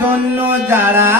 জন্য যারা।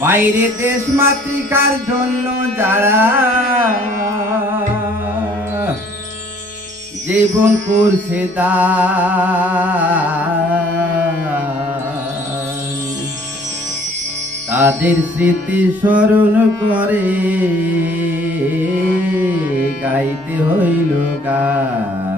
বাইরে দেশ মাতৃকার জন্য যারা। জীবন করছে দা। তাদের স্মৃতি স্মরণ করে গাইতে হইল গা।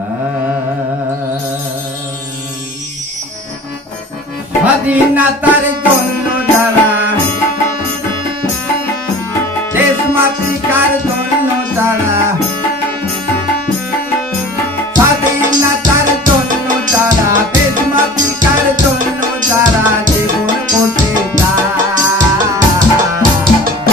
মদিনা তার জন্য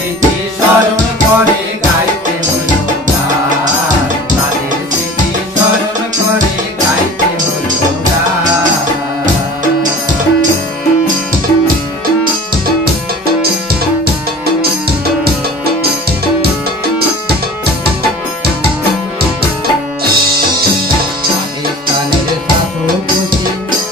Hare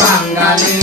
বাঙালি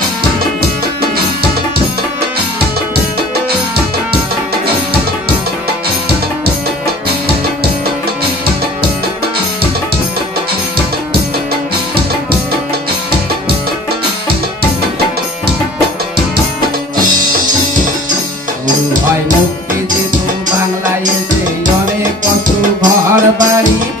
ঘর বাড়ি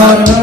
Sabe,